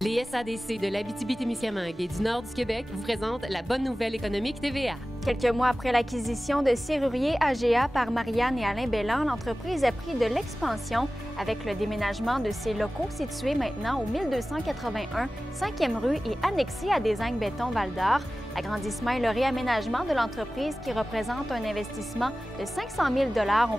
Les SADC de l'Abitibi-Témiscamingue et du nord du Québec vous présentent la bonne nouvelle économique TVA. Quelques mois après l'acquisition de Serrurier AGA par Marianne et Alain Bellan, l'entreprise a pris de l'expansion avec le déménagement de ses locaux situés maintenant au 1281 5e rue et annexés à Design Béton Val-d'Or. L'agrandissement et le réaménagement de l'entreprise, qui représente un investissement de 500 000 ont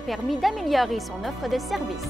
permis d'améliorer son offre de services.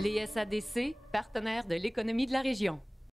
Les SADC, partenaires de l'économie de la région.